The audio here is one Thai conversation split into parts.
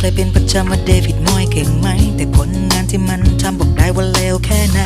ใครเป็นประจำว่าเดวิดมอยเก่งไหม แต่ผลงานที่มันทำบอกได้ว่าเลวแค่ไหน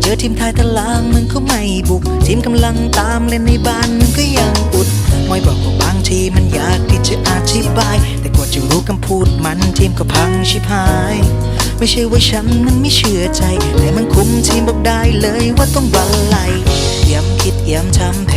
เจอทีมไทยตะลางมึงก็ไม่บุก ทีมกำลังตามเล่นในบ้านมึงก็ยังอุดมอยบอกว่าบางทีมันอยากที่จะอธิบาย แต่กว่าจะรู้คำพูดมันทีมก็พังชิบหาย ไม่ใช่ว่าฉันนั้นไม่เชื่อใจ แต่มันคุมทีมบอกได้เลยว่าต้องบันไลย้ำคิดย้ำทำ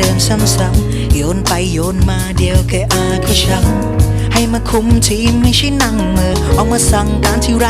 เดิมซ้ำๆโยนไปโยนมาเดียวแกอาก็ช้ำให้มาคุมทีมไม่ใช่นั่งเมือออกมาสั่งการที่ไร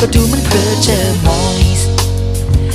ก็ดูมันเพลอเจอมอยส์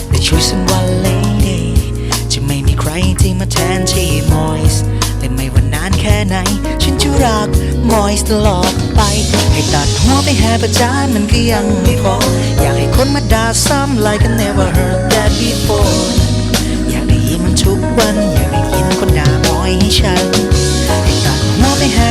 แต่ช่วยสันวันเลยดีจะไม่มีใครที่มาแทนที่มอยส์และไม่ว่านานแค่ไหน ฉันจะรักมอยส์ตลอดไป ให้ตัดหัวไปแห่ประจานมันก็ยังไม่พอ อยากให้คนมาด่าซ้ำ like I never heard that before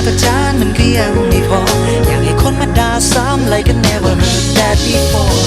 หัวไปแห่ประจานมันก็ยังไม่พอ อยากให้คนมาด่าซ้ำ like I never heard that before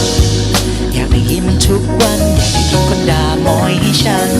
อยากได้ยินมันทุกวัน อยากได้ยินคนด่ามอยให้ฉัน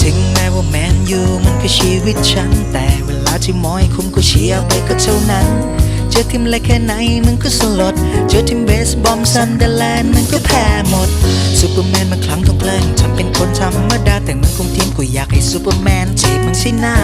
ถึงแม้ว่าแมนยูมันคือชีวิตฉัน แต่เวลาที่มอยคุ้มก็เชียร์ไปก็เท่านั้น เจอทีมเล็กแค่ไหนมันก็สลด เจอทีมเบสบอมซันเดอร์แลนด์มันก็แพ้หมดซูเปอร์แมนมันครั้งต้องแกล้งทำเป็นคนธรรมดาแต่มันคุมทีมก็อยากให้ซูเปอร์แมนจีบมันสินะ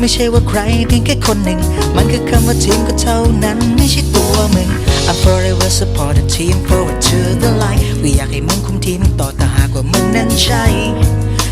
ไม่ใช่ว่าใครเพียงแค่คนหนึ่ง มันคือคำว่าทีมก็เท่านั้นไม่ใช่ตัวมึง I'm forever support the team forward to the line กูอยากให้มึงคุมทีมต่อแต่หากว่ามึงนั้นใช่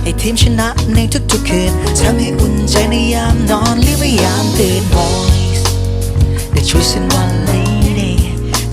ให้ทีมชนะในทุกๆคืนทำให้อุ่นใจในยามนอนหรือว่ายามตื่น Boys The chosen one lady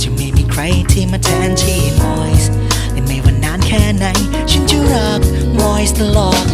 จะไม่มีใครที่มาแทนที่ Boys และไม่ว่านานแค่ไหน ฉันจะรัก Boys ตลอด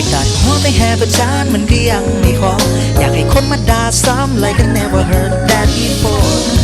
นิดหน่อยพไม่แห่ประจานมันก็ยังไม่พอ อยากให้คนมาด่าซ้ำยกันแน่ว่า hurt that before